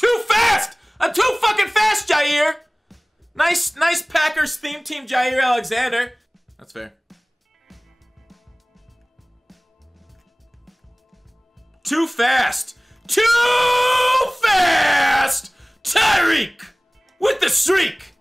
too fast! I'm too fucking fast, Jaire! Nice, nice Packers theme team, Jaire Alexander. That's fair. Too fast! Too fast! Tyreek! With the streak!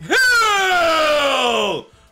Who?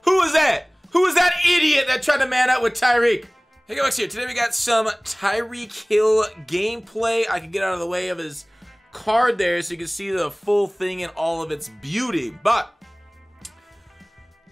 Who was that? Who was that idiot that tried to man up with Tyreek? Hey guys, here. Today we got some Tyreek Hill gameplay. I can get out of the way of his card there so you can see the full thing in all of its beauty. But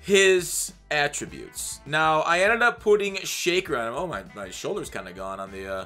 his attributes. Now, I ended up putting Shaker on him. Oh, my, my shoulder's kind of gone on the uh,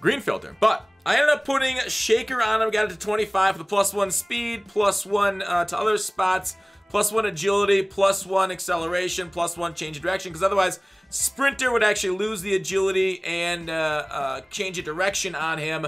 green filter. But I ended up putting Shaker on him. Got it to 25 for the plus one speed, plus one uh, to other spots, plus one agility, plus one acceleration, plus one change of direction. Because otherwise, Sprinter would actually lose the agility and uh, uh, change of direction on him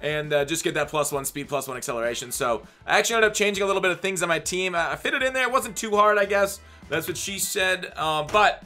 and uh, just get that plus one speed, plus one acceleration. So I actually ended up changing a little bit of things on my team. I fit it in there. It wasn't too hard, I guess. That's what she said. Um, but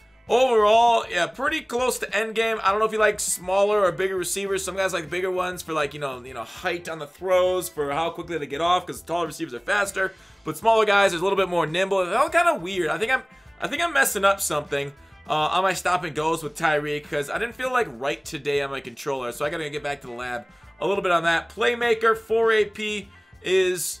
overall, yeah, pretty close to end game. I don't know if you like smaller or bigger receivers. Some guys like bigger ones for like you know you know height on the throws for how quickly they get off because taller receivers are faster. But smaller guys are a little bit more nimble. They're all kind of weird. I think I'm I think I'm messing up something. Uh, on my stop and goes with Tyreek because I didn't feel like right today on my controller, so I gotta get back to the lab a little bit on that. Playmaker 4 AP is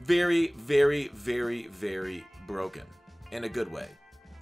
very, very, very, very broken in a good way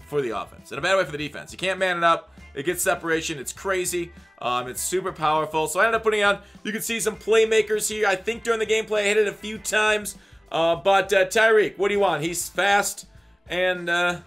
for the offense. In a bad way for the defense. You can't man it up. It gets separation. It's crazy. Um, it's super powerful. So I ended up putting on, you can see some playmakers here. I think during the gameplay I hit it a few times. Uh, but uh, Tyreek, what do you want? He's fast and uh,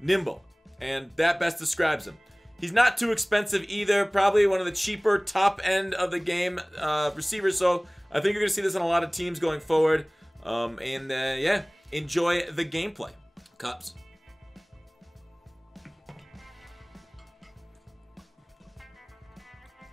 nimble. And that best describes him. He's not too expensive either. Probably one of the cheaper top end of the game uh, receivers. So I think you're going to see this on a lot of teams going forward. Um, and yeah, enjoy the gameplay. Cups.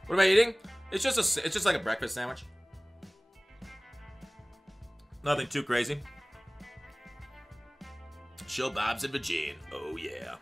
What am I eating? It's just a, it's just like a breakfast sandwich. Nothing too crazy. Chill Bob's and Vagine. Oh yeah.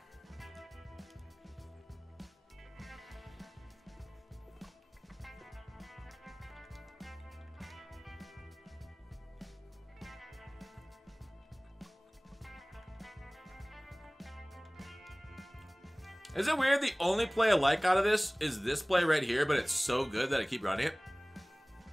Is it weird the only play I like out of this is this play right here, but it's so good that I keep running it?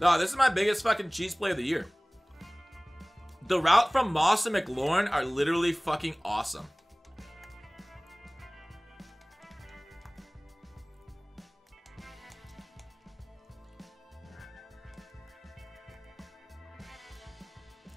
No, this is my biggest fucking cheese play of the year. The route from Moss and McLaurin are literally fucking awesome.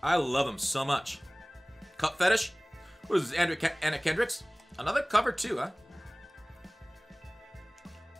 I love him so much. Cup fetish? What is this, Andrew Ke Anna Kendricks? Another cover too, huh?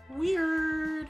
Weird.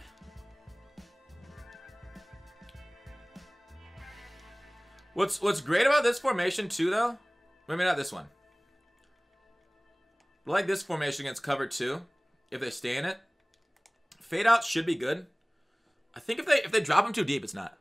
What's what's great about this formation too, though? Maybe not this one. like this formation against cover two, if they stay in it. Fade out should be good. I think if they if they drop him too deep, it's not.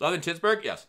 Other than Pittsburgh, yes.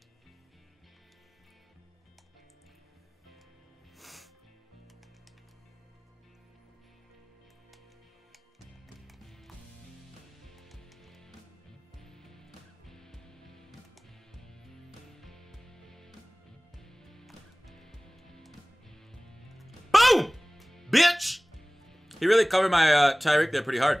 He really covered my uh, Tyreek there pretty hard.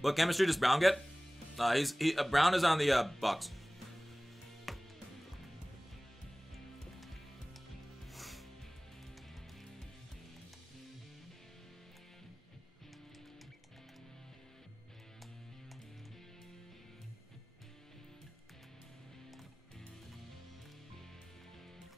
What chemistry does Brown get? Uh, he's he, uh, Brown is on the uh, Bucks.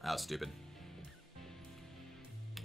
That was stupid.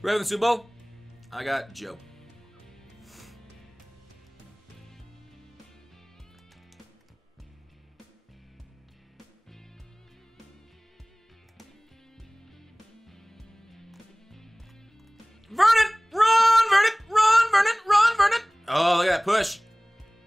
We're having the Super Bowl. I got Joe. Vernon! Run, Vernon! Run, Vernon! Run, Vernon! Oh, look at that push.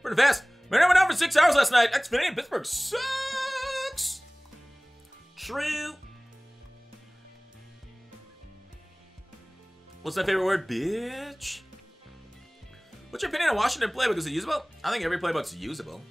Pretty fast. Mariners went down for six hours last night. Xfinity and Pittsburgh suck. What's my favorite word? Bitch. What's your opinion on Washington playbook? Is it usable? I think every playbook's usable.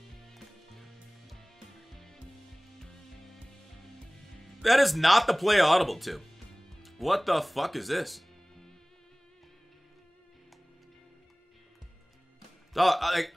That is not the play audible to. What the fuck is this? Oh, uh, like,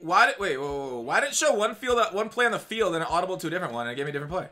why did wait? Whoa, whoa, why did it show one field, uh, one play on the field, and an audible to a different one, and it gave me a different play?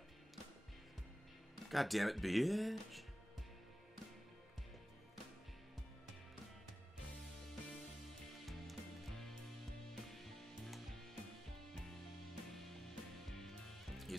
God damn it, bitch!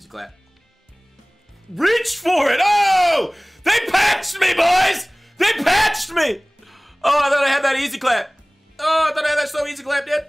Clap. Reach for it! Oh! They patched me, boys! They patched me! Oh, I thought I had that easy clap. Oh, I thought I had that so easy clap, dude.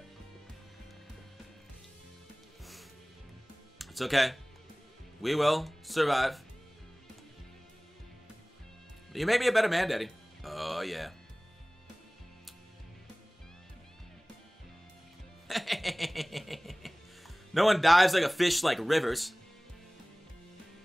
It's okay. We will survive. You made me a better man, Daddy. Oh, yeah. no one dives like a fish like Rivers.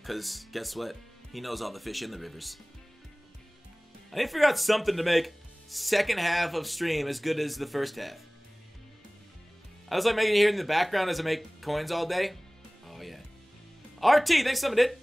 Because guess what? He knows all the fish in the rivers. I need to figure out something to make second half of stream as good as the first half. I was like making it here in the background as I make coins all day. Oh yeah. RT, thanks someone did.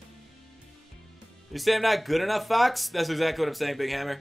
You say I'm not good enough, Fox? That's exactly what I'm saying, Big Hammer.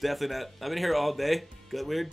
Definitely not. I've been here all day. Got weird.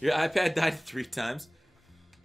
Your iPad died three times.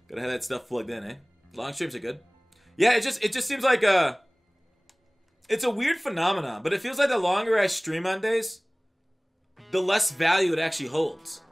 Gotta have that stuff plugged in, eh? Long streams are good. Yeah, it just it just seems like a it's a weird phenomenon, but it feels like the longer I stream on days, the less value it actually holds.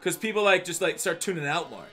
Cause people like just like start tuning out more.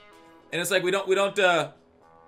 And it's like we don't we don't uh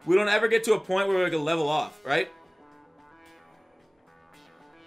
we don't ever get to a point where we can level off, right?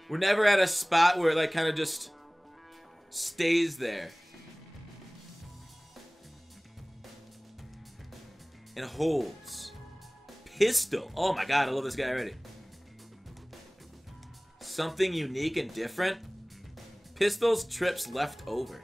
We're never at a spot where it like kind of just stays there. And holds. Pistol. Oh my god, I love this guy already. Something unique and different. Pistols trips left over.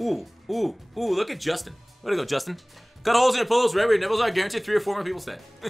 Ooh, ooh, ooh, look at Justin. Way to go, Justin. Cut holes in your pillows wherever your nipples are. Guaranteed three or four more people stay.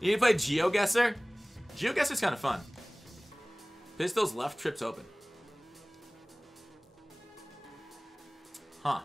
you need to play GeoGuessr? GeoGuessr's kind of fun. Pistols left trips open. Huh.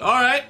All right.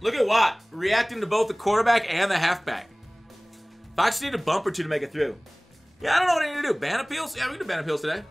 Look at Watt reacting to both the quarterback and the halfback. Fox need a bump or two to make it through. Yeah, I don't know what I need to do. Ban appeals? Yeah, we can do ban appeals today.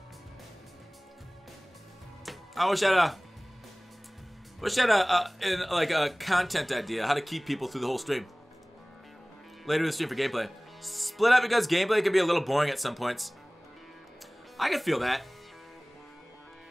I wish I had a, wish I had a, a in, like a content idea how to keep people through the whole stream. Later in the stream for gameplay. Split up because gameplay can be a little boring at some points. I can feel that.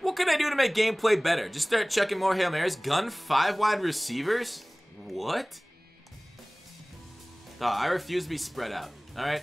What can I do to make gameplay better? Just start chucking more Hail Marys? Gun five wide receivers? What? Oh, I refuse to be spread out. Alright?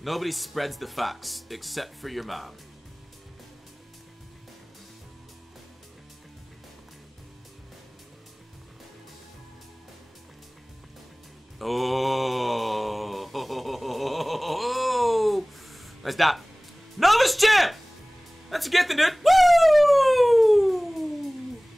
Nobody spreads the fox, except for your mom. Oh. Nice dot. Novice champ! That's a gift, dude. Woo!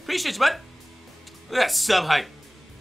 Appreciate you, bud. Look at that sub hype.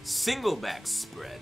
Single back spread.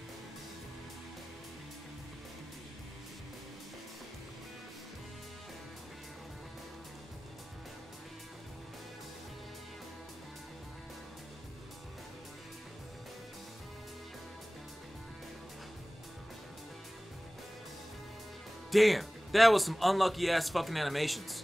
Damn, that was some unlucky ass fucking animations.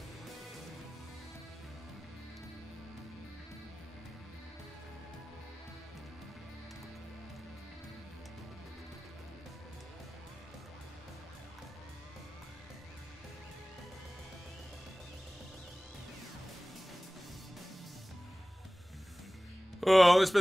Oh, let's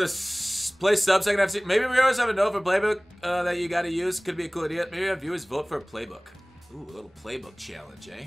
Play sub second FC. Maybe we always have a note for playbook uh, that you got to use. Could be a cool idea. Maybe have viewers vote for a playbook. Ooh, a little playbook challenge, eh?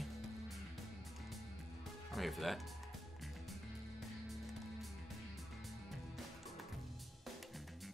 I'm here for that.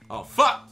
Oh, fuck!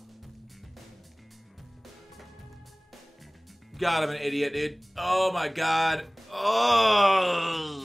God, I'm an idiot, dude. Oh my god. Oh!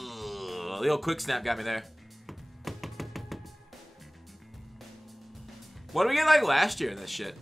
The old quick snap got me there. What did we get like last year in this shit?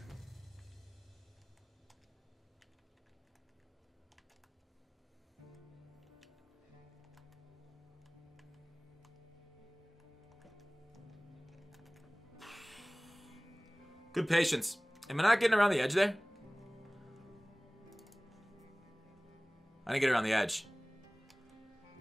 Good patience. Am I not getting around the edge there? I didn't get around the edge.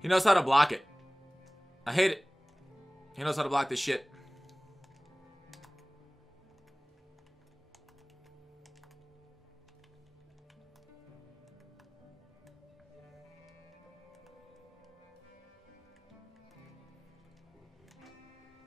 He knows how to block it. I hate it. He knows how to block this shit.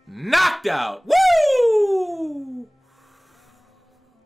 Knocked out. Woo!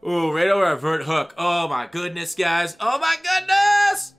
Ooh, right over a vert hook. Oh my goodness, guys. Oh my goodness!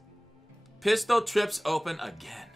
Pistol trips open again.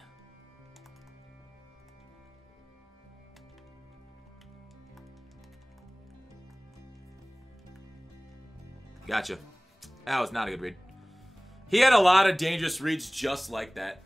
Gotcha. That was not a good read. He had a lot of dangerous reads just like that.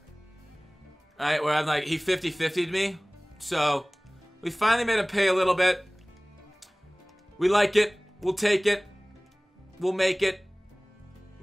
Alright, where I'm like, he 50-50'd me. So, we finally made him pay a little bit. We like it. We'll take it. We'll make it.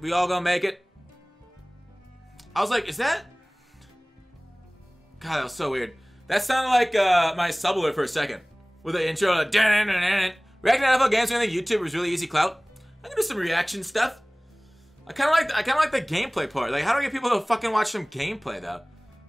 We all gonna make it. I was like, is that... God, that was so weird. That sounded like uh, my sub for a second. With the intro, like, reacting to NFL games on YouTube was really easy clout. I'm gonna do some reaction stuff. I kind of like I kind of like the gameplay part. Like, how do I get people to fucking watch some gameplay though?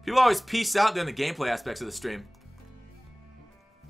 People always peace out during the gameplay aspects of the stream.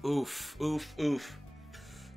Oof, oof, oof.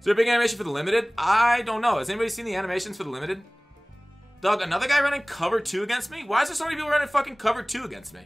There a big animation for the limited? I don't know. Has anybody seen the animations for the limited? Doug, another guy running cover two against me? Why is there so many people running fucking cover two against me?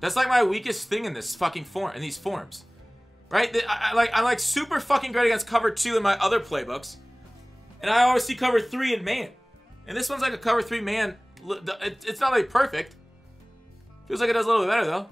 That's like my weakest thing in this fucking form, in these forms. Right? I, I, like, I'm like super fucking great against cover two in my other playbooks. And I always see cover three in man. And this one's like a cover three man. It's not like perfect. Feels like it does a little bit better though.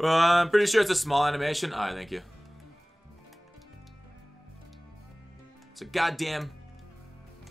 Uh, I'm pretty sure it's a small animation. Alright, thank you. It's a goddamn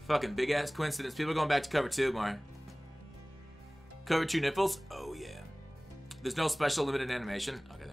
fucking big ass coincidence. People are going back to cover two Mar. Cover two nipples? Oh yeah. There's no special limited animation. Okay,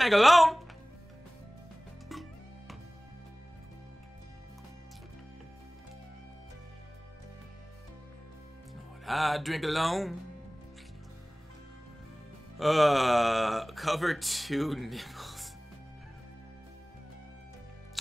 Drink alone. I drink alone. Uh, cover two nipples.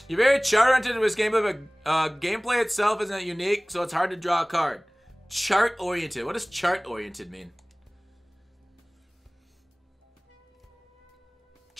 You're very chart-oriented in this game, but uh, gameplay itself isn't unique, so it's hard to draw a card. Chart-oriented. What does chart-oriented mean?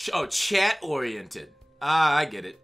Ch oh, chat-oriented. Ah, I get it.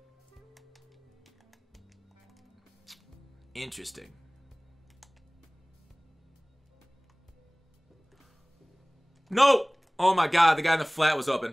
Interesting. No! Oh my god, the guy in the flat was open.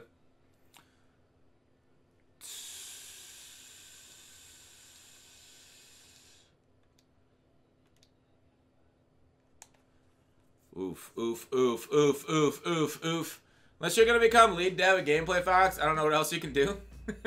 Oof, oof, oof, oof, oof, oof, oof. Unless you're gonna become lead dev at Gameplay Fox, I don't know what else you can do.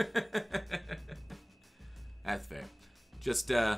That's fair. Just, uh,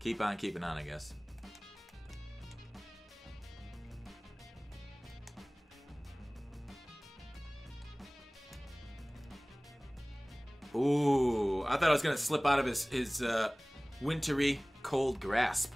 keep on keeping on, I guess. Ooh, I thought I was gonna slip out of his his uh, wintry cold grasp.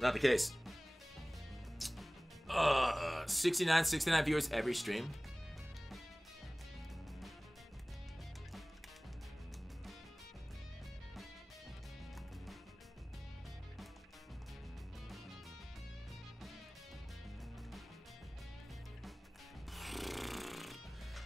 Not the case. Uh, 69, 69 viewers every stream.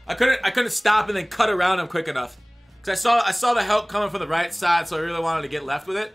I couldn't I couldn't stop and then cut around him quick enough. Cause I saw I saw the help coming from the right side, so I really wanted to get left with it.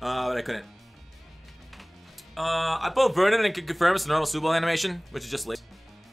Uh, but I couldn't. Uh, I pulled Vernon and can confirm it's a normal Subal animation, which is just late.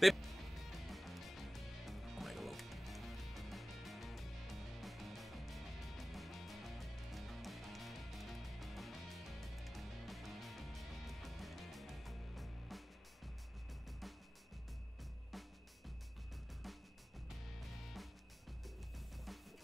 They Oh my God!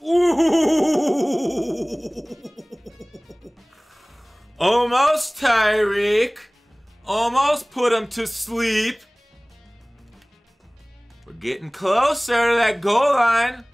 Almost, Tyreek. Put him to sleep. We're getting closer to that goal line.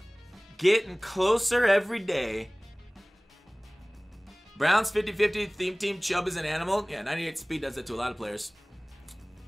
Getting closer every day. Browns 50-50 theme team Chubb is an animal. Yeah, 98 speed does that to a lot of players.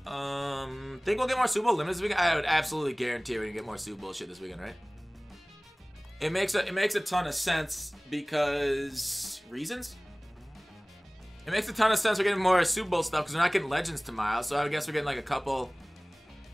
Um, think we'll get more Super Bowl limits this weekend? I would absolutely guarantee we're gonna get more Super Bowl shit this weekend, right? It makes a it makes a ton of sense because reasons. It makes a ton of sense we're getting more Super Bowl stuff because we're not getting Legends tomorrow. So I guess we're getting like a couple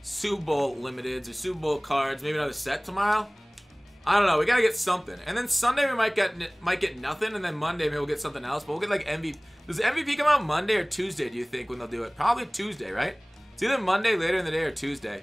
Super Bowl limiteds or Super Bowl cards, maybe another set tomorrow. I don't know. We gotta get something, and then Sunday we might get might get nothing, and then Monday maybe we'll get something else. But we'll get like MVP. Does MVP come out Monday or Tuesday? Do you think when they'll do it? Probably Tuesday, right? It's either Monday later in the day or Tuesday.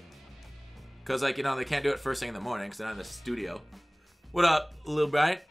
Cause like you know they can't do it first thing in the morning because they're not in the studio. What up, Lil Bryant?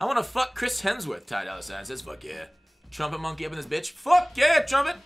I want to fuck Chris Hemsworth, Ty Dolla Sign says, fuck yeah. Trumpet monkey up in this bitch. Fuck yeah, Trumpet!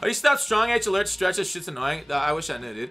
Are you stop strong H alert stretch? This shit's annoying. I wish I knew, dude.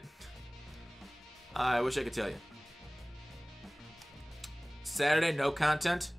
I wish I could tell you. Saturday, no content.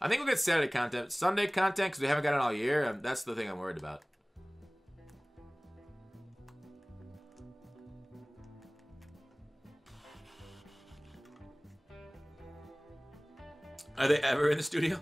I think we'll get Saturday content. Sunday content, because we haven't got it all year. Um, that's the thing I'm worried about. Are they ever in the studio?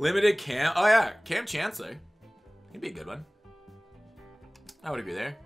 Limited Cam. Oh, yeah. Kam Chancellor. He'd be a good one. I would agree there?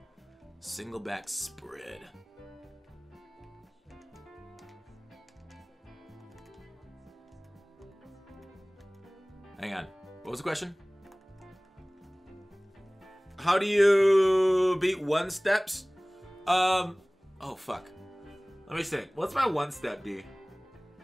Single back spread. Hang on. What was the question? How do you beat one steps? Um. Oh, fuck. Let me think. What's my one step, D?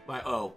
My O.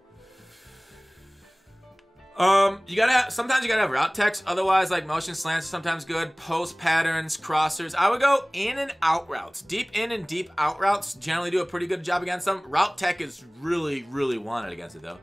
Um, you gotta have, sometimes you gotta have route text. Otherwise, like motion slants sometimes good. Post patterns, crossers. I would go in and out routes. Deep in and deep out routes generally do a pretty good job against them. Route tech is really, really wanted against it though.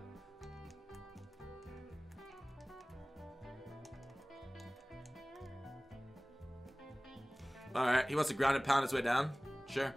Alright, he wants to ground and pound his way down. Sure.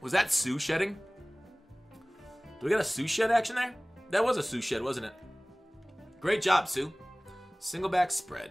Was that Suh shedding? Do we got a Suh shed action there? That was a Suh shed, wasn't it? Great job, Suh. Single back spread.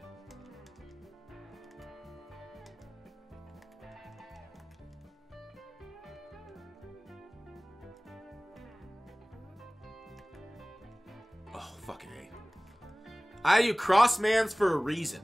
Oh, fucking A. I do crossmans for a reason.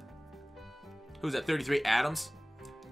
Who's that, 33 Adams?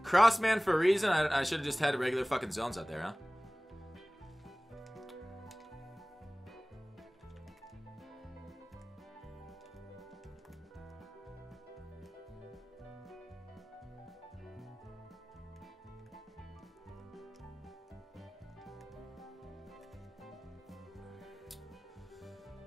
Crossman for a reason? I, I should have just had regular fucking zones out there, huh?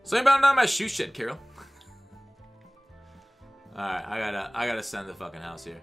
Something about not my shoe shed, Carol. Alright, I gotta I gotta send the fucking house here.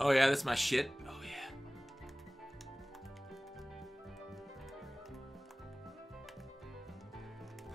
Oh yeah, that's my shit. Oh yeah.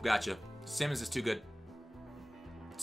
Gotcha. Simmons is too good.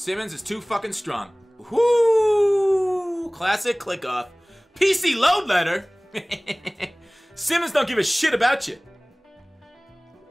Simmons is too fucking strong. Whoo! Classic click off. PC load letter. Simmons don't give a shit about you.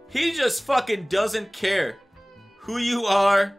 He just fucking doesn't care who you are,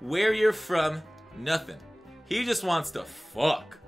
where you're from, nothing. He just wants to fuck.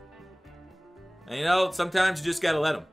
And you know, sometimes you just gotta let him.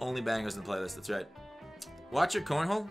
Only bangers in the playlist, that's right. Watch your cornhole?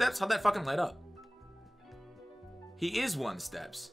Steps? How'd that fucking light up? He is one steps.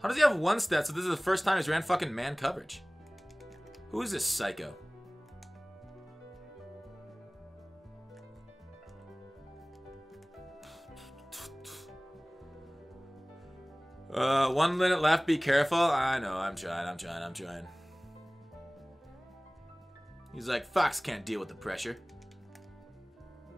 How does he have one steps? So this is the first time he's ran fucking man coverage. Who is this psycho? Uh, one minute left. Be careful. I know. I'm trying. I'm trying. I'm trying. He's like, Fox can't deal with the pressure.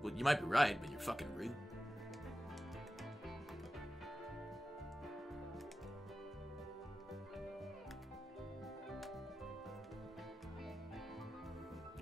Well, you might be right, but you're fucking rude.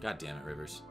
God damn it, Rivers.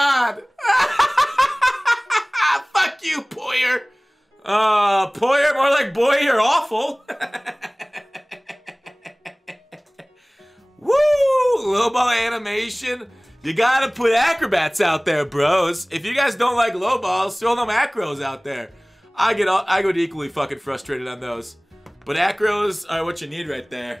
Acrobats out there, bros. If you guys don't like low balls, throw them acros out there. I get all, I get equally fucking frustrated on those. But acros are what you need right there.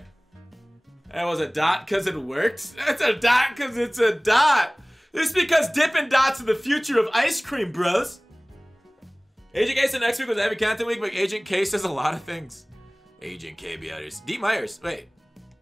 That was a dot because it worked. That's a dot because it's a dot. This is because Dippin' Dots are the future of ice cream, bros. Agent K said next week was Heavy Content Week, but Agent K says a lot of things. Agent K be out here. D Myers. Wait,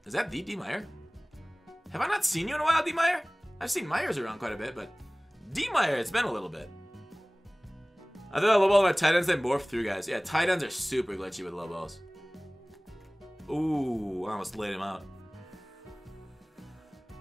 is that the D Meyer? Have I not seen you in a while, D Meyer? I've seen Myers around quite a bit, but D Meyer, it's been a little bit. I thought low ball about tight ends they morph through guys. Yeah, tight ends are super glitchy with low balls. Ooh, I almost laid him out.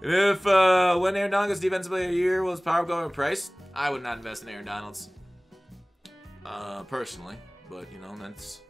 If uh, when Aaron Donald gets defensive player of the year was power going price, I would not invest in Aaron Donalds. Uh, personally, but you know that's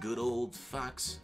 good old Fox.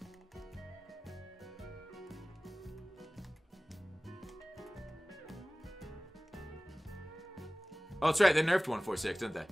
Oh, that's right. They nerfed 146, didn't they?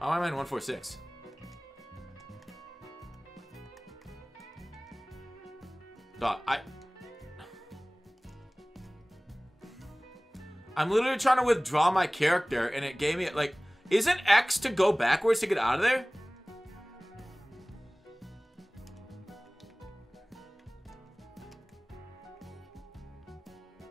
Oh, I meant 146. Dog, I... I'm literally trying to withdraw my character, and it gave me, like... Isn't X to go backwards to get out of there?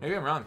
Maybe I'm wrong.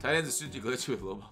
Tight ends is super glitchy with Lobo.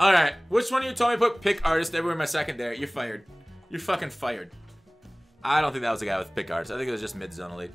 Alright, which one of you told me to put pick artist everywhere in my secondary? You're fired. You're fucking fired. I don't think that was the guy with pick artist. I think it was just mid-zone elite.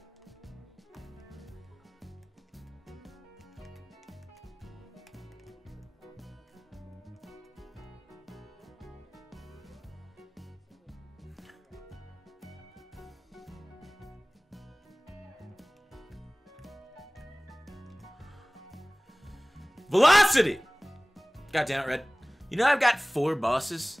God damn it, Red. You know I've got four bosses?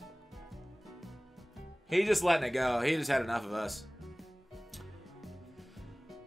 He just letting it go. He just had enough of us.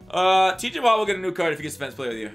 Uh, TJ Watt will get a new card if he gets defense of the year.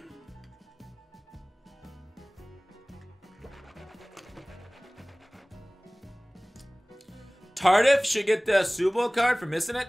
Tardif should get the Subo card for missing it.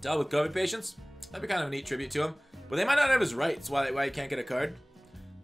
Dealt with COVID patients. That'd be kind of a neat tribute to him. But they might not have his rights why, why he can't get a card.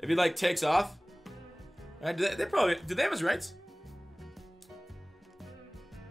If he like takes off. Right, do they, they probably do they have his rights?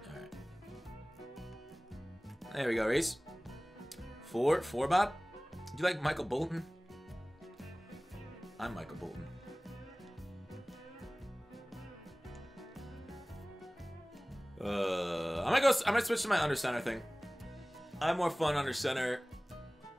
Alright. There we go, Reese. Four, four Bob? Do you like Michael Bolton? I'm Michael Bolton. Uh, I might go. I might switch to my under center thing. I have more fun under center.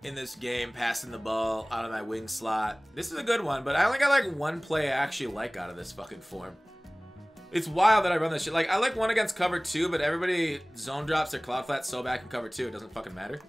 In this game, passing the ball out of my wing slot. This is a good one, but I only got like one play I actually like out of this fucking form. It's wild that I run this shit. Like, I like one against cover two, but everybody zone drops their cloud flat so back in cover two, it doesn't fucking matter.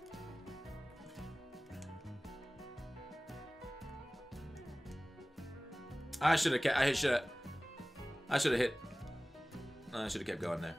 I should have. kept. I should. I should have hit. I should have kept going there.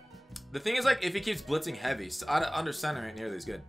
The thing is, like, if he keeps blitzing heavy, so under center ain't nearly as good.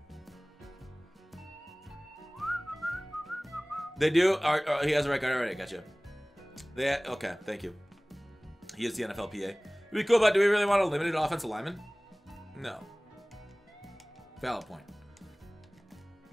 They do. He has a record already. Gotcha. They okay. Thank you. He is the NFLPA. Be cool, but do we really want a limited offensive lineman? No. Valid point.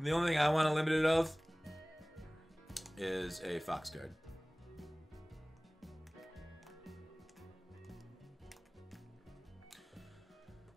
The only thing I want a limited of is a fox guard.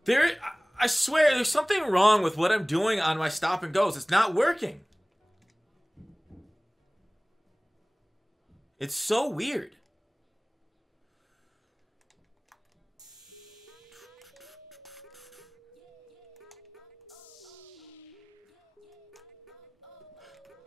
There, I swear, there's something wrong with what I'm doing on my stop and goes. It's not working. It's so weird.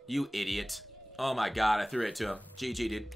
You idiot. Oh my god, I threw it to him. GG, dude.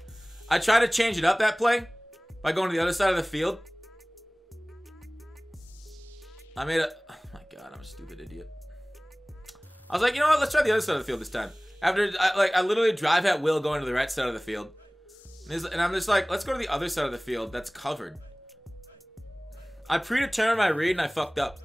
I tried to change it up that play by going to the other side of the field. I made a... Oh my god, I'm a stupid idiot. I was like, you know what? Let's try the other side of the field this time. After, I, like, I literally drive at will going to the right side of the field. And I'm just like, let's go to the other side of the field that's covered. I predetermined my read and I fucked up.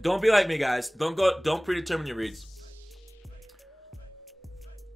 Don't be like me, guys. Don't go. Don't predetermine your reads.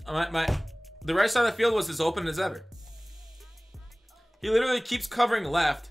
My, my, the right side of the field was as open as ever. He literally keeps covering left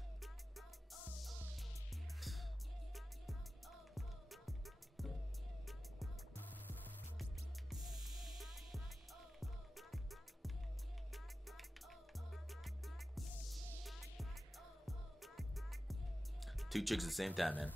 same time, man.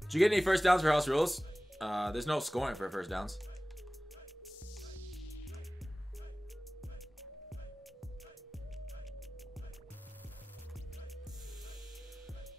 Did you get any first downs for house rules? Uh, there's no scoring for first downs.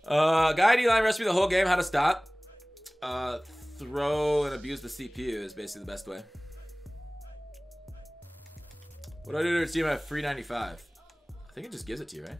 Uh, guide D-line recipe the whole game, how to stop. Uh, throw and abuse the CPU is basically the best way. What do I do to team at free 95? I think it just gives it to you, right?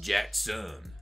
Jackson.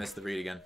Missed the read again.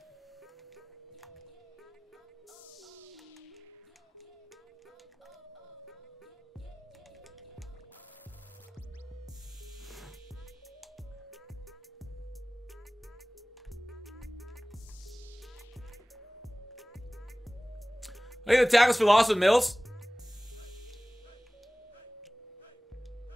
Look at the tackles for loss of Mills.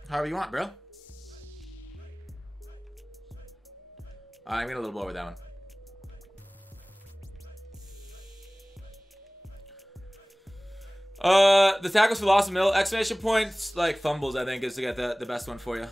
However you want, bro. I'm gonna a little blow with that one. Uh, the tackles for loss of middle. Exclamation points, like fumbles, I think, is to get the, the best one for you.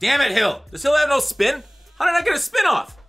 Damn it, Hill. Does Hill have no spin? How did I get a spin off?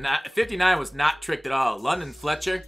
Not, 59 was not tricked at all. London Fletcher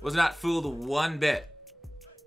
was not fooled one bit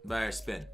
by our spin.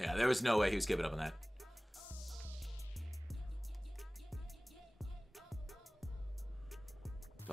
Yeah, there was no way he was giving up on that.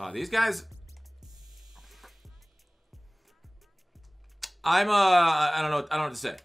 Oh, these guys. I'm uh, I don't know, I don't know what to say.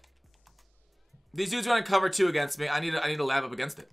These dudes running cover two against me. I need to, I need to lab up against it.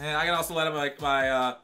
And I can also let him like my uh,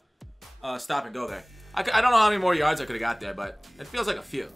uh, stop and go there. I, I don't know how many more yards I could have got there, but it feels like a few.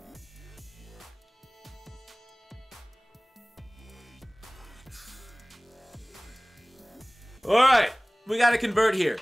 All right, we got to convert here.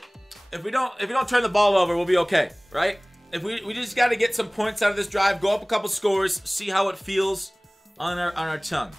If we don't, if we don't turn the ball over, we'll be okay, right? If we we just got to get some points out of this drive, go up a couple scores, see how it feels on our on our tongue.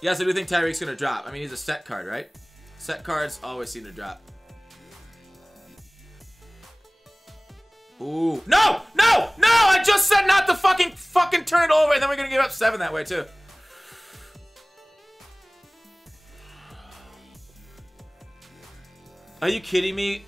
Yes, I do think Tyreek's gonna drop. I mean, he's a set card, right? Set cards always seem to drop. Ooh. No! No! No! I just said not to fucking fucking turn it over, and then we're gonna give up seven that way, too. Are you kidding me?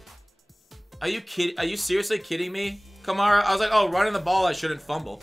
Are you kidding? Are you seriously kidding me? Kamara, I was like, oh, running the ball, I shouldn't fumble.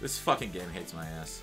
This fucking game hates my ass.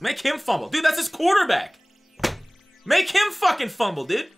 Make him fumble. Dude, that's his quarterback. Make him fucking fumble, dude.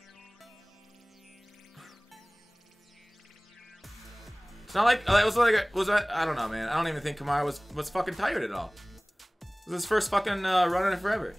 It's not like it was like was that I don't know, man. I don't even think Kamara was was fucking tired at all. It was his first fucking uh, run in it forever.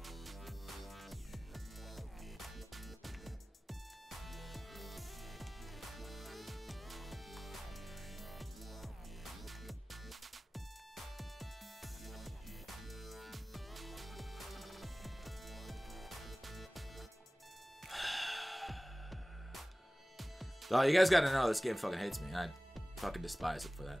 Oh, you guys gotta know this game fucking hates me. I fucking despise it for that.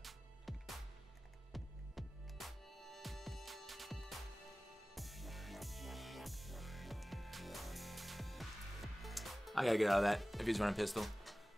I gotta get out of that if he's running pistol.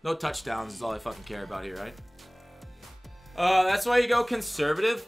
No touchdowns is all I fucking care about here, right? Uh, that's why you go conservative.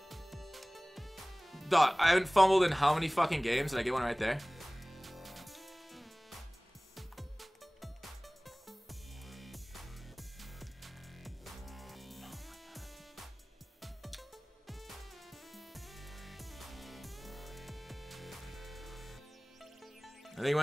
Dog, I haven't fumbled in how many fucking games? and I get one right there?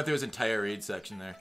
Through his entire read section there.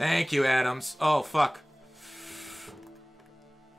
Thank you, Adams. Oh, fuck.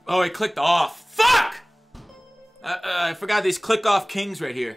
Oh, it clicked off. Fuck! Uh, uh, I forgot these click off kings right here.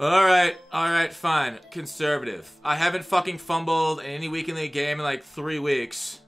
Alright, alright, fine. Conservative. I haven't fucking fumbled in any week in the game in like three weeks.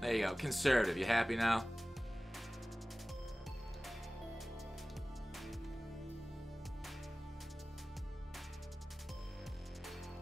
there you go. Conservative. You happy now?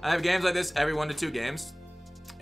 I have games like this every one to two games.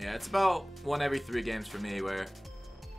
Yeah, it's about one every three games for me where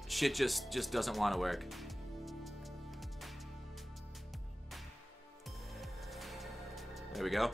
shit just just doesn't want to work. There we go.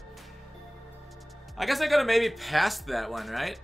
I guess I gotta maybe pass that one, right?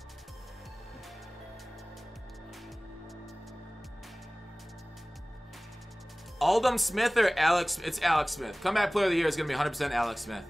Aldon Smith or Alex? It's Alex Smith. Comeback Player of the Year is gonna be 100% Alex Smith.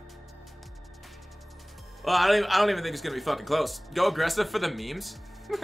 Well, I don't, even, I don't even think it's gonna be fucking close. Go aggressive for the memes.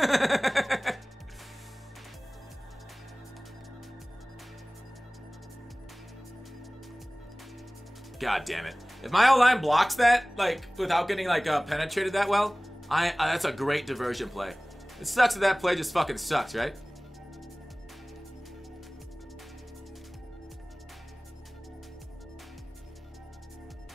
God damn it. If my O-line blocks that, like, without getting, like, uh, penetrated that well, I, uh, that's a great diversion play. It sucks that that play just fucking sucks, right?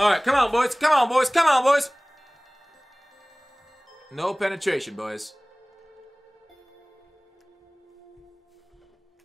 All right, come on, boys. Come on, boys. Come on, boys. No penetration, boys.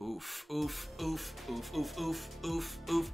Oof, oof, oof, oof, oof, oof, oof, oof.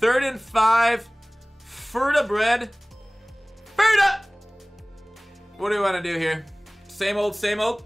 Third and five. Ferda bread. Ferda! What do we want to do here? Same old, same old?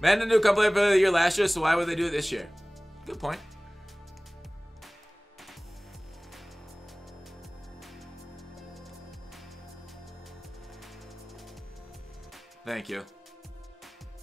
Man didn't do Player of the Year last year, so why would they do it this year? Good point. Thank you.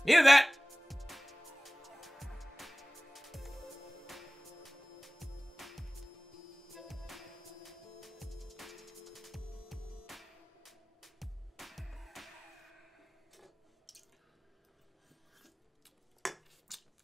Needed that.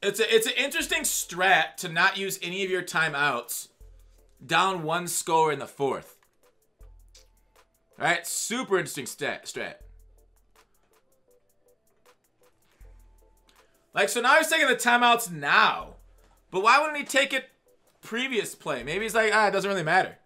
It's a, it's an interesting strat to not use any of your timeouts down one score in the fourth. All right, super interesting stat strat. Like, so now he's taking the timeouts now. But why wouldn't he take it previous play? Maybe he's like, ah, it doesn't really matter.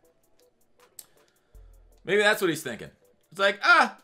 Maybe that's what he's thinking. It's like, ah,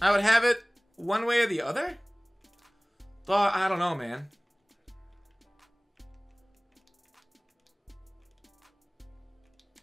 I would have it one way or the other? But I don't know, man.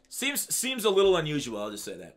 Seems seems a little unusual, I'll just say that.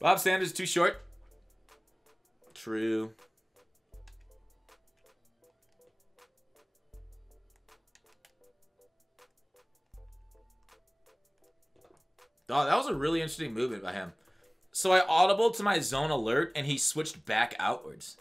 Bob Sanders too short. True. Oh, that was a really interesting movement by him. So I audible to my zone alert and he switched back outwards.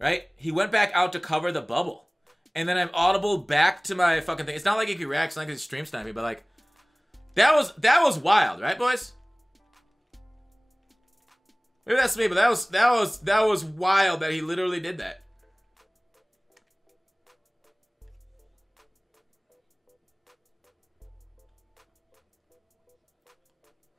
Right? He went back out to cover the bubble. And then I'm audible back to my fucking thing. It's not like he reacts, not like he's stream sniping, but like that was that was wild, right, boys? Maybe that's me, but that was that was that was wild that he literally did that.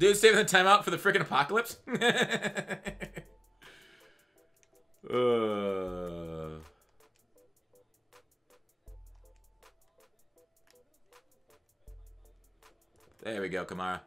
Dude saving the timeout for the freaking apocalypse? uh... There we go, Kamara.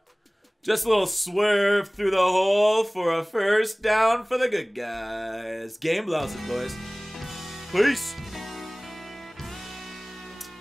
Just a little swerve through the hole for a first down for the good guys. Game blouses, boys. Peace.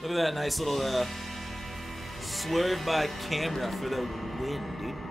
Look at that nice little uh, swerve by Kamara for the win, dude.